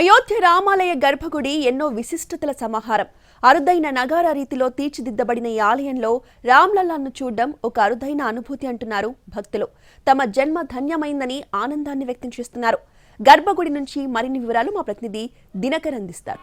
అయోధ్య రామాలయ గర్భగుడి ఎన్నో విశిష్టతల సమాహారం. అరుదైన నగార రీతిలో తీర్చిదిద్దబడిన ఈ ఆలయంలో రామ్లల్లాను చూడడం ఒక అరుదైన అనుభూతి అంటున్నారు భక్తులు. తమ జన్మ ధన్యమైందని ఆనందాన్ని వ్యక్తం చేస్తున్నారు. గర్భగుడి నుంచి మరిన్ని వివరాలు మా ప్రతినిధి దినకర్ అందిస్తారు.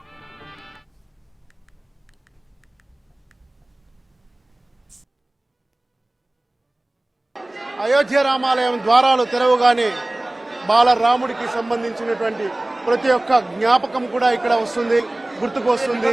అయోధ్య రామాలయం ద్వారాలు తెరవగానే బాలరాముడికి సంబంధించినటువంటి ప్రతి ఒక్క జ్ఞాపకం కూడా ఇక్కడ వస్తుంది గుర్తుకు వస్తుంది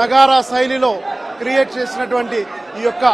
నగారా శైలిలో క్రియేట్ చేసినటువంటి ఈ యొక్క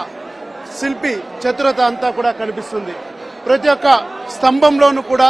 శిల్పి చతురత అంతా కూడా కనిపిస్తుంది. ప్రతి ఒక్క స్తంభంలోనూ కూడా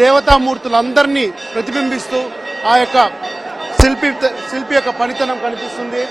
దేవతామూర్తులందరినీ ప్రతిబింబిస్తూ ఆ యొక్క శిల్పి శిల్పి యొక్క పనితనం కనిపిస్తుంది.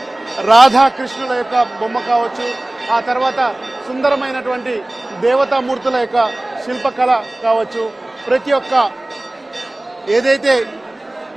రాధాకృష్ణుల యొక్క బొమ్మ కావచ్చు ఆ తర్వాత సుందరమైనటువంటి దేవతామూర్తుల యొక్క శిల్పకళ కావచ్చు. ప్రతి ఒక్క ఏదైతే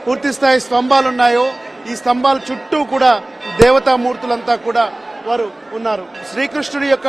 పూర్తి స్థాయి స్తంభాలు ఉన్నాయో ఈ స్తంభాల చుట్టూ కూడా దేవతామూర్తులంతా కూడా వారు ఉన్నారు. శ్రీకృష్ణుడి యొక్క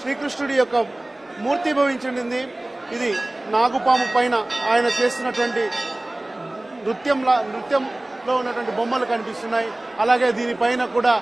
శ్రీకృష్ణుడి యొక్క మూర్తి భవించింది. ఇది నాగుపాము పైన ఆయన చేస్తున్నటువంటి నృత్యంలా నృత్యంలో ఉన్నటువంటి బొమ్మలు కనిపిస్తున్నాయి. అలాగే దీనిపైన కూడా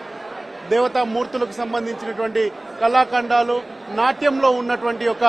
దేవతా మూర్తులకు సంబంధించినటువంటి కళాఖండాలు నాట్యంలో ఉన్నటువంటి ఒక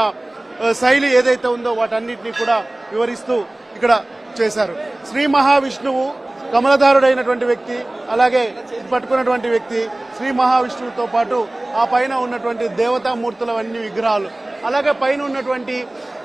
శైలి ఏదైతే ఉందో వాటన్నిటిని కూడా వివరిస్తూ ఇక్కడ చేశారు. శ్రీ మహావిష్ణువు కమలధారుడైనటువంటి వ్యక్తి అలాగే పట్టుకున్నటువంటి వ్యక్తి శ్రీ మహావిష్ణువుతో పాటు ఆ పైన ఉన్నటువంటి దేవతామూర్తులవన్నీ విగ్రహాలు. అలాగే పైన ఉన్నటువంటి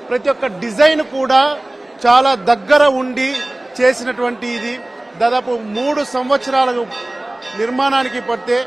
ప్రతి ఒక్క డిజైన్ కూడా చాలా దగ్గర ఉండి చేసినటువంటి ఇది. దాదాపు మూడు సంవత్సరాల నిర్మాణానికి పడితే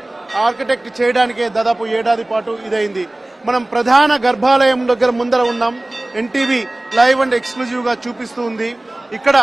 ఆర్కిటెక్ట్ చేయడానికే దాదాపు ఏడాది పాటు ఇదైంది. మనం ప్రధాన గర్భాలయం దగ్గర ముందర ఉన్నాం. ఎన్టీవీ లైవ్ అండ్ ఎక్స్క్లూజివ్గా చూపిస్తూ ఉంది. ఇక్కడ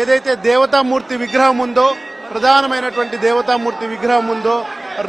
ఏదైతే దేవతామూర్తి విగ్రహం ఉందో ప్రధానమైనటువంటి దేవతామూర్తి విగ్రహం ఉందో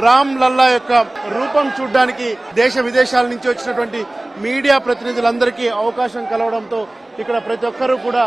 రామ్ లల్లా యొక్క రూపం చూడడానికి దేశ విదేశాల నుంచి వచ్చినటువంటి మీడియా ప్రతినిధులందరికీ అవకాశం కలవడంతో ఇక్కడ ప్రతి ఒక్కరూ కూడా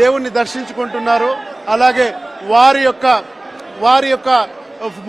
దేవుణ్ణి దర్శించుకుంటున్నారు. అలాగే వారి యొక్క వారి యొక్క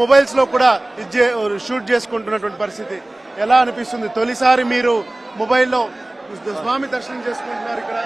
మొబైల్స్లో కూడా ఇది షూట్ చేసుకుంటున్నటువంటి పరిస్థితి. ఎలా అనిపిస్తుంది? తొలిసారి మీరు మొబైల్లో స్వామి దర్శనం చేసుకుంటున్నారు ఇక్కడ.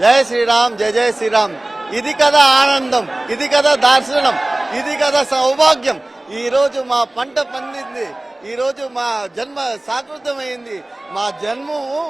జై శ్రీరామ్ జయ జయ శ్రీరామ్. ఇది కదా ఆనందం ఇది కదా దర్శనం ఇది కదా సౌభాగ్యం. ఈ రోజు మా పంట పండింది ఈ రోజు మా జన్మ సాకృతమైంది మా జన్మము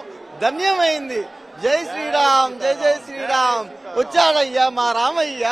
ధన్యమైంది. జై శ్రీరామ్ జై జై శ్రీరామ్. వచ్చాడయ్యా మా రామయ్య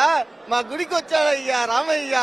మా గుడికి వచ్చాడయ్యా రామయ్య.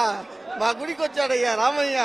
మా గుడికి వచ్చాడయ్యా రామయ్య.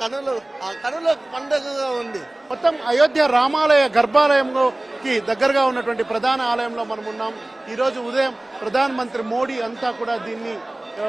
కనులు ఆ కనుల పండుగగా ఉంది. మొత్తం అయోధ్య రామాలయ గర్భాలయంకి దగ్గరగా ఉన్నటువంటి ప్రధాన ఆలయంలో మనం ఉన్నాం. ఈ రోజు ఉదయం ప్రధాన మంత్రి మోడీ అంతా కూడా దీన్ని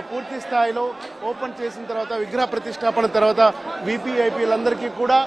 పూర్తి స్థాయిలో ఓపెన్ చేసిన తర్వాత విగ్రహ ప్రతిష్టాపన తర్వాత విపిఐపీలందరికీ కూడా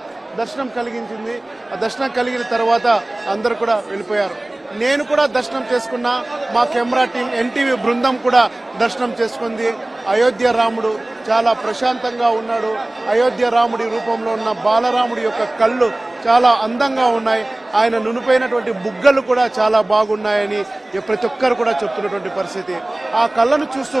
దర్శనం కలిగించింది. ఆ దర్శనం కలిగిన తర్వాత అందరూ కూడా వెళ్ళిపోయారు. నేను కూడా దర్శనం చేసుకున్నా. మా కెమెరా టీం ఎన్టీవీ బృందం కూడా దర్శనం చేసుకుంది. అయోధ్య రాముడు చాలా ప్రశాంతంగా ఉన్నాడు. అయోధ్య రాముడి రూపంలో ఉన్న బాలరాముడి యొక్క కళ్ళు చాలా అందంగా ఉన్నాయి. ఆయన నునుపైనటువంటి బుగ్గలు కూడా చాలా బాగున్నాయని ప్రతి ఒక్కరు కూడా చెప్తున్నటువంటి పరిస్థితి. ఆ కళ్ళను చూస్తూ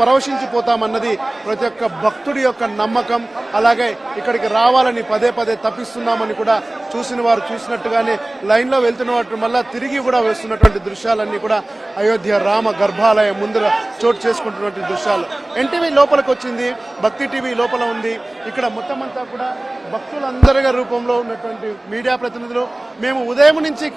పరవశించిపోతామన్నది ప్రతి ఒక్క భక్తుడి యొక్క నమ్మకం. అలాగే ఇక్కడికి రావాలని పదే పదే తప్పిస్తున్నామని కూడా చూసిన వారు చూసినట్టుగానే లైన్లో వెళ్తున్న వాటి మళ్ళా తిరిగి కూడా వస్తున్నటువంటి దృశ్యాలన్నీ కూడా అయోధ్య రామ గర్భాలయం ముందర చోటు చేసుకుంటున్నటువంటి దృశ్యాలు. ఎన్టీవీ లోపలికి వచ్చింది భక్తి టీవీ లోపల ఉంది. ఇక్కడ మొత్తం అంతా కూడా భక్తులందరిగా రూపంలో ఉన్నటువంటి మీడియా ప్రతినిధులు. మేము ఉదయం నుంచి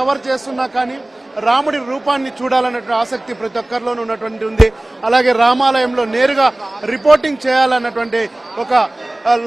కవర్ చేస్తున్నా కానీ రాముడి రూపాన్ని చూడాలన్నటువంటి ఆసక్తి ప్రతి ఒక్కరిలోనూ ఉన్నటువంటి ఉంది. అలాగే రామాలయంలో నేరుగా రిపోర్టింగ్ చేయాలన్నటువంటి ఒక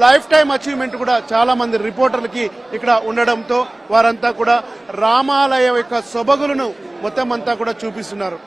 లైఫ్ టైం అచీవ్మెంట్ కూడా చాలా మంది రిపోర్టర్లకి ఇక్కడ ఉండడంతో వారంతా కూడా రామాలయం యొక్క సొబగులను మొత్తం అంతా కూడా చూపిస్తున్నారు.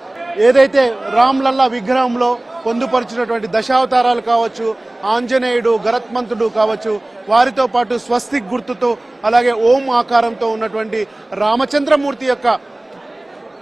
ఏదైతే రామ్లల్లా విగ్రహంలో పొందుపరిచినటువంటి దశావతారాలు కావచ్చు ఆంజనేయుడు గరత్మంతుడు కావచ్చు వారితో పాటు స్వస్తిక్ గుర్తుతో అలాగే ఓం ఆకారంతో ఉన్నటువంటి రామచంద్రమూర్తి యొక్క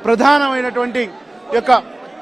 ప్రధానమైనటువంటి యొక్క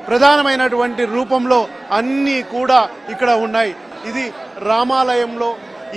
ప్రధానమైనటువంటి రూపంలో అన్నీ కూడా ఇక్కడ ఉన్నాయి. ఇది రామాలయంలో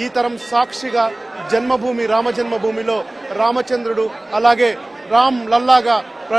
ఈ తరం సాక్షిగా జన్మభూమి రామజన్మభూమిలో రామచంద్రుడు అలాగే రామ్ లల్లాగా ప్ర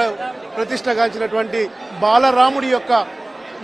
ప్రతిష్టగాంచినటువంటి బాలరాముడి యొక్క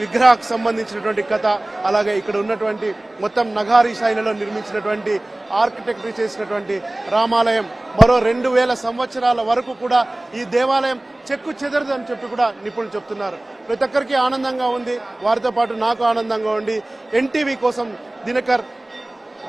విగ్రహకు సంబంధించినటువంటి కథ అలాగే ఇక్కడ ఉన్నటువంటి మొత్తం నగారి శైలిలో నిర్మించినటువంటి ఆర్కిటెక్చర్ చేసినటువంటి రామాలయం. మరో రెండు వేల సంవత్సరాల వరకు కూడా ఈ దేవాలయం చెక్కు చెదరదు అని చెప్పి కూడా నిపుణులు చెప్తున్నారు. ప్రతి ఒక్కరికి ఆనందంగా ఉంది. వారితో పాటు నాకు ఆనందంగా ఉండి ఎన్టీవీ కోసం దినకర్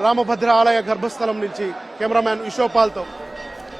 రామభద్ర ఆలయ గర్భస్థలం నుంచి కెమెరామ్యాన్ విశ్వపాల్తో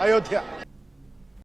అయోధ్య.